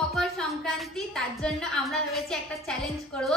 মকর সংক্রান্তি তার জন্য আমরা ভেবেছি একটা চ্যালেঞ্জ করব।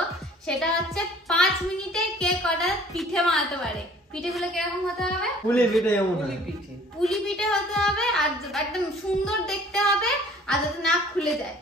সেটা হচ্ছে পাঁচ মিনিটে কে কটা পিঠে বানাতে পারে। পিঠেগুলো কীরকম হতে হবে? পুলি পিঠে পুলি পিঠে। হতে হবে আর একদম সুন্দর দেখতে হবে আর যাতে না খুলে যায়।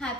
হ্যাঁ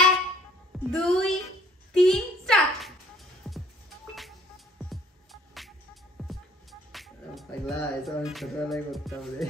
এক দুই তিন। স্টার্ট পাগলা এসব আমি ছোটবেলায় করতাম রে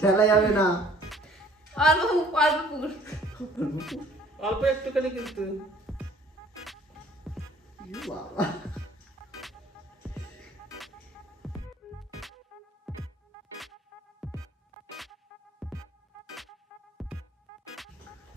ঠেলা যাবে না অল্প অল্প পুকুর অল্প একটুখানি কিন্তু ইউ বাবা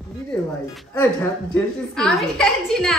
কি রে ভাই এই ঠে- ঠেলছিস কি আমি রে? খেলছি না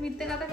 মিথ্যে কথা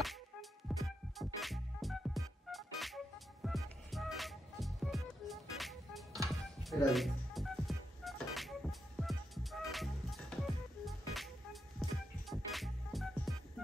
এটা দে।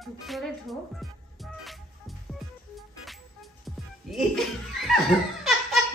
ভিতরে ঢোক।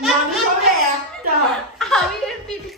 মানুষ হবে একটা। আমি পিঠে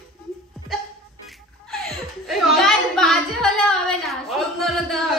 এই অল্প গাছ নিবি। বাজে হলে হবে না অল্প সুন্দর হতে হবে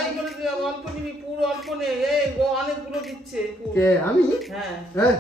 অল্প নিবি পুরো অল্প নে। এই ও অনেকগুলো দিচ্ছে কে আমি? হ্যাঁ। হ্যাঁ।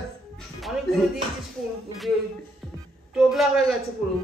অনেকগুলো দিয়েছিস পুরো যে টোবলা হয়ে গেছে পুরো।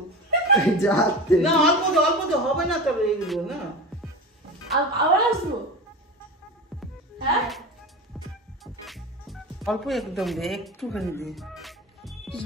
যাতে না অল্প তো অল্প তো হবে না তবে এইগুলো না? আবার আসব? হ্যাঁ? অল্প একদম দে একটুখানি দে।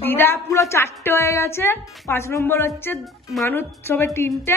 দিদা পুরো চারটে হয়ে গেছে পাঁচ নম্বর হচ্ছে মানুষ সবে তিনটে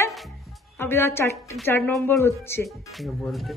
আপনি চার চার নম্বর হচ্ছে। বলতে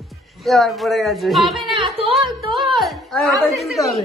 এবার পড়ে গেছে। হবে না তোল তোল। আরে ওটাই আস্তে হবে।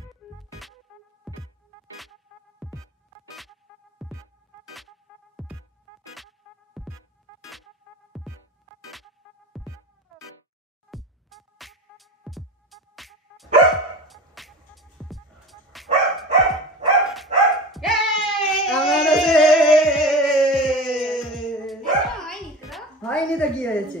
তো? হয়নি কি হয়েছে?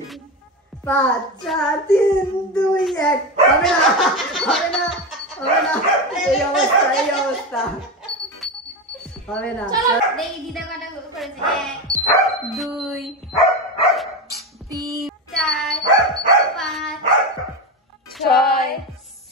পাঁচ চার তিন দুই এক। হবে না হবে না হবে না। এই অবস্থা এই অবস্থা। হবে না। দুই পাঁচ, ছয়,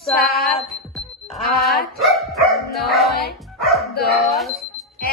সাত, আট, নয়, দশ,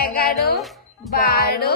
এগারো, বারো,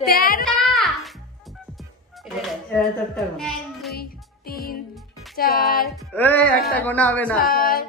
তেরো। এক দুই তিন চার এই একটা গোনা হবে না। ছয়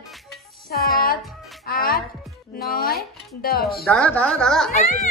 সাত আট নয় দশ। দাঁড়া দাঁড়া দাঁড়া।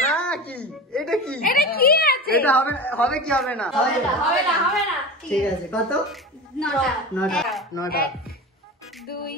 না কি? এটা কি? এটা কি আছে? এটা হবে হবে কি হবে না? হবে না হবে না হবে না। ঠিক আছে কত? নটা। নটা দুই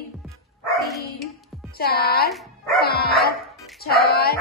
তিন চার পাঁচ ছয়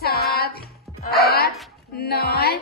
সাত আট নয়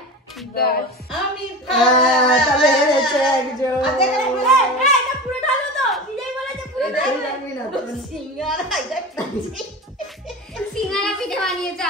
আমি তাহলে হেরেছে একজন।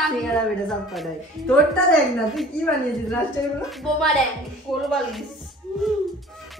আমি সব কটাই তোরটা দেখ না তুই কি বানিয়েছিস? লাস্টেরগুলো? বোমা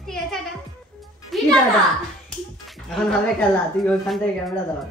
ঠিক আছে দাদা এখন হবে খেলা তুই ওইখান থেকে ক্যামেরা দাও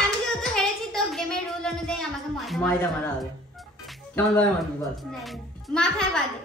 আমি যেহেতু হেরেছি তো গেমের রুল অনুযায়ী আমাকে ময়দা ময়দা মারা হবে। কেমন ভাবে মারবি বল। মাথায় বাজে।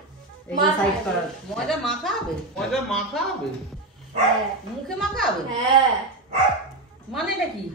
সাইড করা ময়দা মাখা হবে ময়দা মাখা হবে মুখে মাখা হবে হ্যাঁ। মানেটা কি?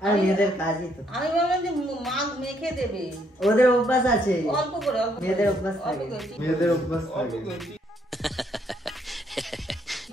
আর মেয়েদের কাজই তো। আমি ভাবলাম যে মু- মেখে দেবে। ওদের অভ্যাস আছে। অল্প করে অল্প মেয়েদের অভ্যাস থাকে। মেয়েদের অভ্যাস থাকে। ঠিক-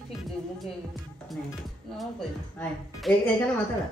ঠিক মুখে না এ- এখানে মাথা রাখ।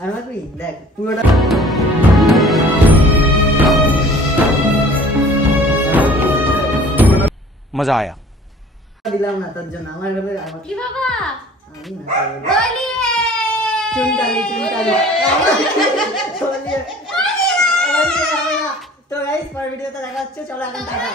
আমি তুই দেখ পুরোটা মজা আয়া দিলাম না তার জন্য আমার ঘরে কি বাবা আমি না বলিয়ে চুনকালি চুনকালি চলিয়ে তো গাইস পরের ভিডিওতে দেখা হচ্ছে চলো এখন টাটা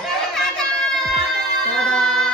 টাটা